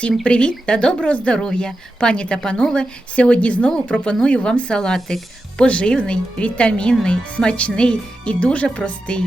Всім привіт та доброго здоров'я! Пані та панове, сьогодні знову пропоную вам салатик. Поживний, вітамінний, смачний і дуже простий.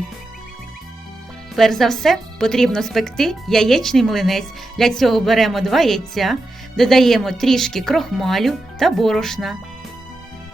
Перш за все потрібно спекти яєчний млинець. Для цього беремо два яйця, додаємо трішки крохмалю та борошна.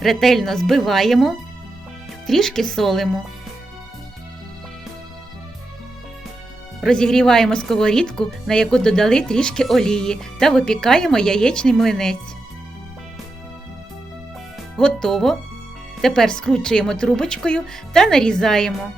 Ретельно збиваємо, трішки солимо. Розігріваємо сковорідку, на яку додали трішки олії та випікаємо яєчний млинець. Готово. Тепер скручуємо трубочкою та нарізаємо.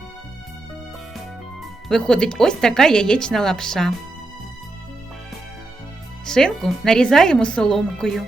Виходить ось така яєчна лапша. Шинку нарізаємо соломкою.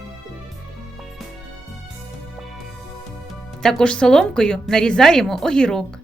Також соломкою нарізаємо огірок.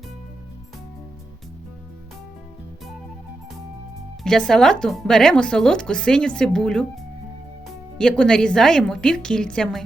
Для салату беремо солодку синю цибулю, яку нарізаємо півкільцями.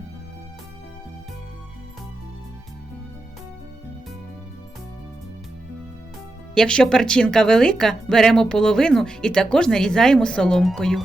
Якщо перчинка велика, беремо половину і також нарізаємо соломкою.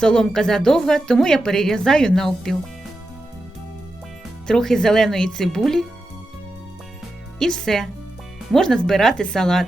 Соломка задовга, тому я перерізаю навпіл. Трохи зеленої цибулі. І все. Можна збирати салат.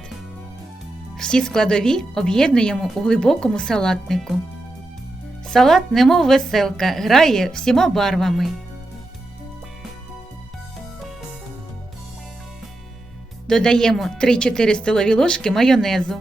Всі складові об'єднуємо у глибокому салатнику. Салат, немов веселка, грає всіма барвами. Додаємо 3-4 столові ложки майонезу.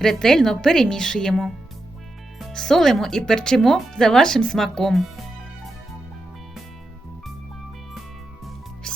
Ретельно перемішуємо. Солимо і перчимо за вашим смаком.